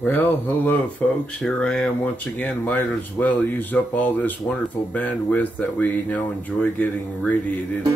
Well, hello folks. Here I am once again. Might as well use up all this wonderful bandwidth that we now enjoy getting radiated to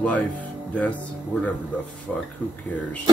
life, death, whatever the fuck, who cares?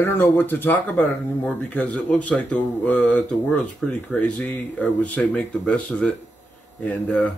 I don't know what to talk about anymore because it looks like the uh, the world's pretty crazy. I would say make the best of it, and uh,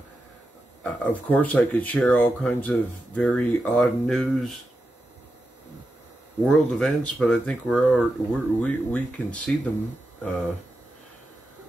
of course I could share all kinds of very odd news, world events, but I think we're, we're we we can see them. Uh,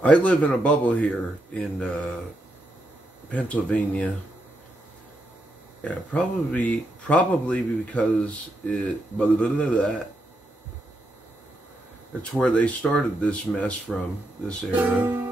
I live in a bubble here in uh, Pennsylvania. Yeah, probably probably because it. Blah, blah, blah, it's where they started this mess from, this era.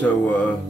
So, uh,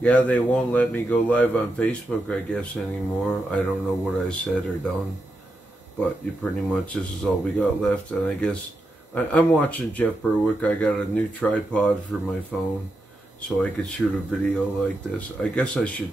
yeah, they won't let me go live on Facebook, I guess, anymore. I don't know what I said or done. But you pretty much, this is all we got left. And I guess I, am watching Jeff Berwick. I got a new tripod for my phone so I could shoot a video like this. I guess I should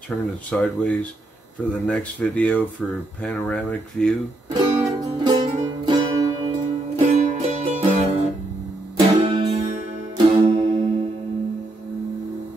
turn it sideways for the next video for panoramic view.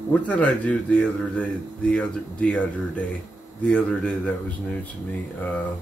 What did I do the other day? The other the other day, the other day that was new to me. Uh,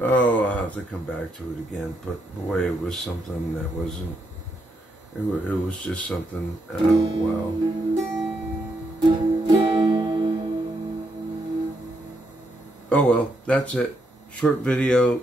oh, I'll have to come back to it again. But boy, it was something that wasn't. It, it was just something. Oh wow. Oh well, that's it. Short video.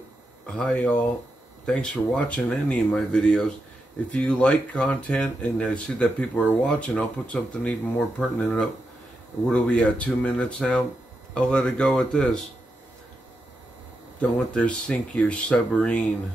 Hi y'all. Thanks for watching any of my videos. If you like content and I see that people are watching, I'll put something even more pertinent up. What are we at? Two minutes now? I'll let it go with this. Don't let there sink your submarine.